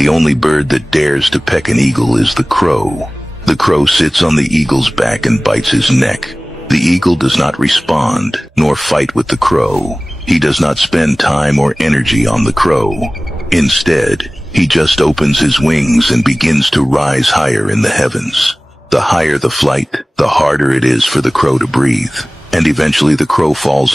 The only bird that dares to peck an eagle is the crow. The crow sits on the eagle's back and bites his neck. The eagle does not respond, nor fight with the crow. He does not spend time or energy on the crow. Instead, he just opens his wings and begins to rise higher in the heavens. The higher the flight, the harder it is for the crow to breathe, and eventually the crow falls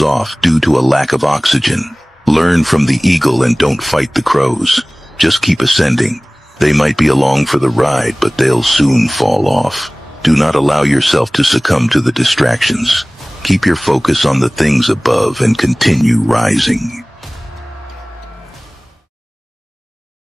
off due to a lack of oxygen. Learn from the eagle and don't fight the crows. Just keep ascending. They might be along for the ride, but they'll soon fall off. Do not allow yourself to succumb to the distractions. Keep your focus on the things above and continue rising.